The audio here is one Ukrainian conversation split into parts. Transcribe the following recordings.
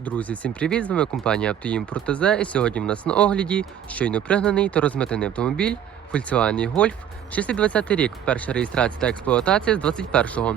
Друзі, всім привіт! З вами компанія ТЗ і сьогодні в нас на огляді щойно пригнаний та розмитений автомобіль Volkswagen Golf, чистий 20 рік, перша реєстрація та експлуатація з 21-го,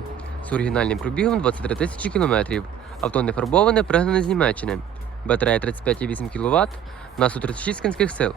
з оригінальним пробігом 23 тисячі кілометрів. Авто не фарбоване, пригнане з Німеччини. Батарея 35,8 кВт, насу 36 кінських сил.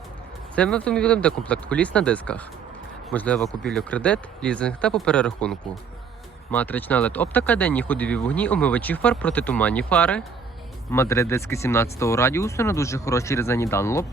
Цим автомобілем де комплект коліс на дисках. Можлива купівля кредит, лізинг та по перерахунку. Матрична LED оптика, денні ходові вогні, омивачі фар, протитуманні фари. Мадрид диски 17-го радіусу на дуже хорошій резині Dunlop.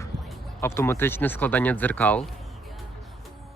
Автоматичне складання дзеркал.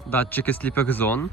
Датчики сліпих зон.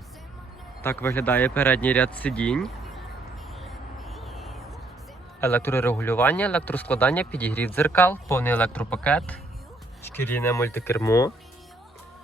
Так виглядає передній ряд сидінь. Електрорегулювання, електроскладання, підігрів дзеркал, повний електропакет, шкіряне мультикермо,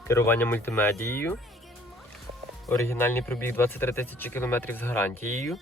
керування мультимедією. Оригінальний пробіг 23 тисячі кілометрів з гарантією.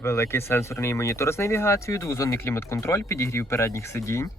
Великий сенсорний монітор з навігацією, двозонний клімат-контроль, підігрів передніх сидінь,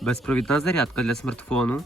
безпровідна зарядка для смартфону,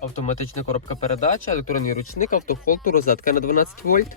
автоматична коробка передач, електронний ручник, автохолд, розетка на 12 вольт,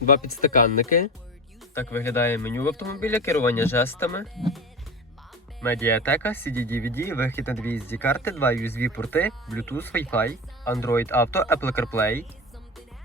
два підстаканники. Так виглядає меню в автомобіля, керування жестами. Медіатека, CD-DVD, вихід на дві SD карти, два USB-порти, Bluetooth, Wi-Fi, Android Auto, Apple CarPlay,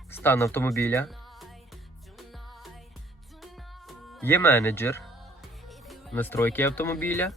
стан автомобіля. Є менеджер, настройки автомобіля,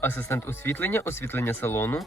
асистент освітлення, освітлення салону,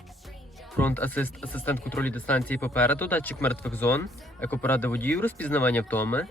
фронт асист, асистент контролю дистанції попереду, датчик мертвих зон, екопоради водіїв, розпізнавання втоми,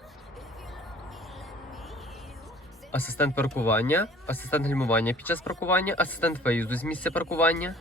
асистент паркування, асистент гальмування під час паркування, асистент виїзду з місця паркування,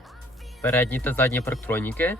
передні та задні парктроніки,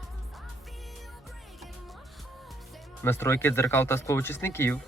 настройки дзеркал та склоочисників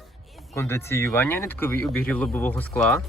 кондиціювання, нитковий обігрів лобового скла,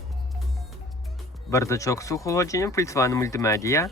бардачок з охолодженням, Volkswagen мультимедіа.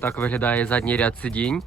Так виглядає задній ряд сидінь.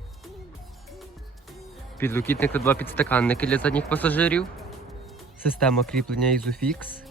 Підлокітник та два підстаканники для задніх пасажирів. Система кріплення Isofix.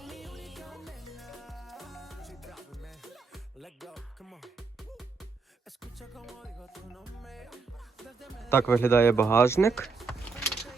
Так виглядає багажник.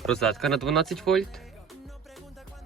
Розетка на 12 вольт.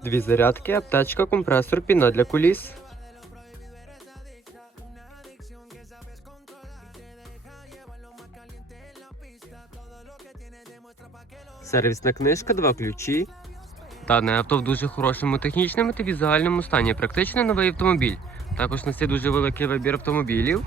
Дві зарядки, аптечка, компресор, піна для куліс. Сервісна книжка, два ключі. Дане авто в дуже хорошому технічному та візуальному стані. Практично новий автомобіль. Також нас є дуже великий вибір автомобілів.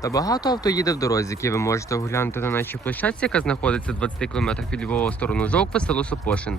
Та багато авто їде в дорозі, які ви можете оглянути на нашій площадці, яка знаходиться 20 км від Львова в сторону Жовква, село Сопошин.